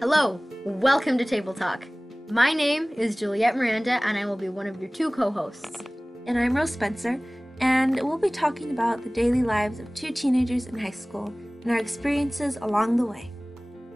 Hello, welcome to Table Talk. My name is Juliette Miranda, and I will be one of your two co hosts. And I'm Rose Spencer, and we'll be talking about the daily lives of two teenagers in high school and our experiences along the way.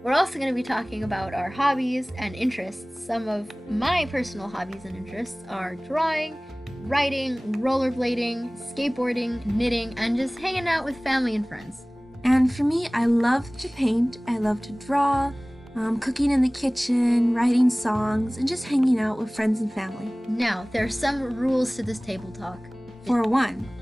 We're also going to be talking about our hobbies and interests. Some of my personal hobbies and interests are drawing, writing, rollerblading, skateboarding, knitting, and just hanging out with family and friends. And for me, I love to paint, I love to draw, um, cooking in the kitchen, writing songs, and just hanging out with friends and family. Now, there are some rules to this table talk. For one,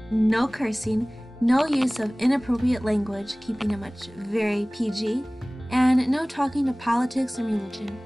no cursing, no use of inappropriate language, keeping it much very PG, and no talking to politics and religion.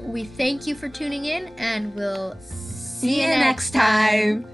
We thank you for tuning in, and we'll See you next time.